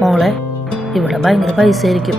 മോളെ ഇവിടെ ഭയങ്കര പൈസ ആയിരിക്കും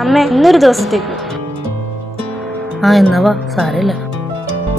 അമ്മ ഇന്നൊരു ദിവസത്തേക്ക്. ആ എന്നാ വാ സാരമില്ല.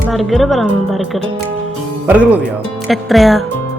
ബർഗർ പറഞ്ഞു ബർഗർ ബർഗർ മതിയോ? എത്രയാ?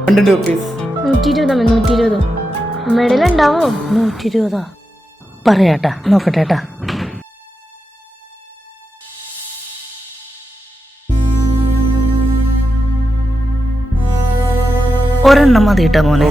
ഹൺഡ്രഡ് റുപ്പീസ് നൂറ്റി ഇരുപത് അമ്മ നൂറ്റി ഇരുപത് അമ്മയുടെ ഉണ്ടാവോ നൂറ്റി ഇരുപതാ പറയാട്ടാ നോക്കട്ടെ ഒരെണ്ണം മതി കേട്ടോ മോനെ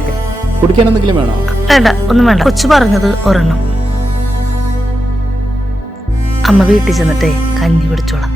കുടിക്കാൻ എന്തെങ്കിലും വേണോ? വേണ്ട ഒന്നും വേണ്ട. കൊച്ചു പറഞ്ഞത് ഒരെണ്ണം. അമ്മ വീട്ടിൽ ചെന്നിട്ടേ കഞ്ഞി പിടിച്ചോളാം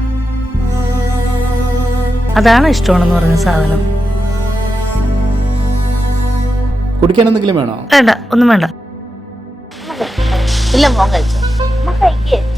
അതാണ് ഇഷ്ടമാണെന്ന് പറഞ്ഞ സാധനം. കുടിക്കാൻ എന്തെങ്കിലും വേണോ? വേണ്ട ഒന്നും വേണ്ട. ഇല്ല മോൻ കഴിച്ചോ.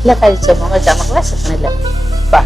ഇല്ല കഴിച്ചോ. മോൻ കഴിച്ചോ. നമുക്ക് വിശക്കണില്ല വാ.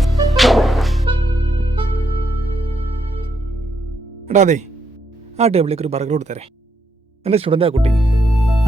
എടാ അതെ ആ ടേബിളിലേക്ക് ഒരു ബർഗർ കൊടുത്തരേ. എന്റെ സ്റ്റുഡന്റ് ആ കുട്ടി.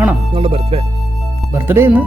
ആണോ? നിങ്ങളുടെ ബർത്ത്ഡേ. ബർത്ത്ഡേ ഇന്ന്?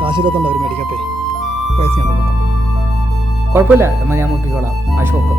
കാശിലെത്തണ്ട അവർ മേടിക്കട്ടെ പൈസ ഞാൻ തന്നോളാം കുഴപ്പമില്ല. എന്നാൽ ഞാൻ നോക്കിക്കോളാം. അശോക്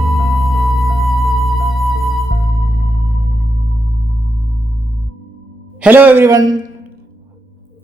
ഹലോ എവരി വൺ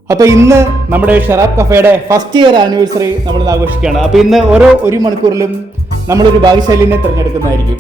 അപ്പോൾ ഇന്ന് നമ്മുടെ ഷറാബ് കഫേയുടെ ഫസ്റ്റ് ഇയർ ആനിവേഴ്സറി നമ്മൾ ഇന്ന് ആഘോഷിക്കുകയാണ്. അപ്പോൾ ഇന്ന് ഓരോ ഒരു മണിക്കൂറിലും നമ്മളൊരു ഭാഗ്യശാലിനെ തിരഞ്ഞെടുക്കുന്നതായിരിക്കും.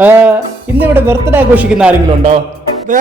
ഇന്നിവിടെ ഇന്ന് ഇവിടെ ബർത്ത്ഡേ ആഘോഷിക്കുന്ന ആരെങ്കിലും ഉണ്ടോ?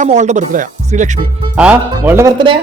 മോളുടെ ബർത്ത്ഡേ ശ്രീലക്ഷ്മി. ആ മോളുടെ ബർത്ത്ഡേ?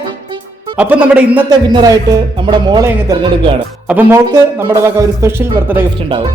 അപ്പൊ നമ്മുടെ ഇന്നത്തെ വിന്നറായിട്ട് നമ്മുടെ മോളെ അങ്ങ് തിരഞ്ഞെടുക്കുകയാണ്. അപ്പൊ മോൾക്ക് നമ്മുടെ വക ഒരു സ്പെഷ്യൽ ബർത്ത്ഡേ ഗിഫ്റ്റ് ഉണ്ടാവും.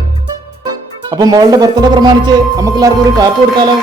അപ്പൊ മോളുടെ ബർത്ത്ഡേ പ്രമാണിച്ച് നമുക്ക് എല്ലാവർക്കും ഒരു കാപ്പ് കൊടുത്താലോ?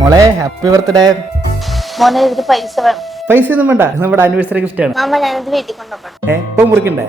മോളെ ഹാപ്പി ബർത്ത്ഡേ മോനെ ഇത് പൈസ വേണം. പൈസ ഒന്നും വേണ്ട. ഇത് നമ്മുടെ ആനിവേഴ്സറി ഗിഫ്റ്റ് ആണ്. മാമ ഞാനിത് വീട്ടിൽ കൊണ്ടുപോകണം. ഏ ഇപ്പം മുറിക്കണ്ടേ?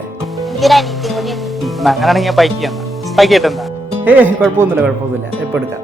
എനിക്കൊരു അനിയത്തി കൂടി ഉണ്ട്. അങ്ങനെയാണെങ്കിൽ ഞാൻ ബൈക്ക് ചെയ്യാം. ബൈക്ക് ആയിട്ടെന്താ ഏ കുഴപ്പമൊന്നുമില്ല കുഴപ്പമൊന്നുമില്ല. എപ്പോൾ എടുക്കാം?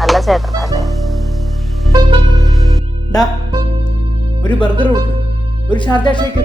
നല്ല ചേട്ടനല്ലേ ഡാ ഒരു ബർഗർ കൊടുക്ക്. ഒരു ഷാർജ ഷേക്ക്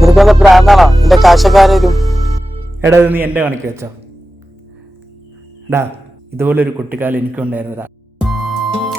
നിനക്കൊന്ന് പ്രാന്താണോ എന്റെ കാശക്കാരും എടാ ഇത് നീ എന്റെ കണക്ക് വെച്ചോ. ഡാ ഇതുപോലെ ഒരു കുട്ടിക്കാലം എനിക്കുണ്ടായിരുന്നതാ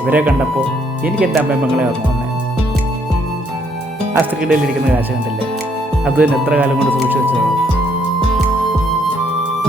ഇവരെ കണ്ടപ്പോൾ എനിക്ക് എന്റെ അമ്മയമ്മങ്ങളെ ഓർമ്മ വന്നേ. ആ സ്ത്രീയുടെ ഇരിക്കുന്ന കാശ് കണ്ടില്ലേ? അത് തന്നെ എത്ര കാലം കൊണ്ട് സൂക്ഷിച്ചു വെച്ചത്.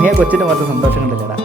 നീ ആ കൊച്ചിന്റെ മാത്രം സന്തോഷം കണ്ടില്ലടാ.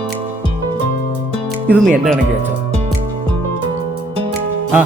ഇത് നീ എന്റെ കണക്ക് വെച്ചോ? ആ.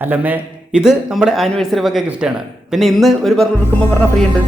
അല്ലമ്മേ ഇത് നമ്മുടെ ആനിവേഴ്സറി വക ഗിഫ്റ്റാണ് പിന്നെ ഇന്ന് ഒരു പറഞ്ഞു കൊടുക്കുമ്പോൾ പറഞ്ഞാൽ ഫ്രീ ഉണ്ട്.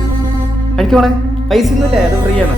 കഴിക്കുവാണേ പൈസ ഒന്നുമില്ലേ? അത് ഫ്രീ ആണ്.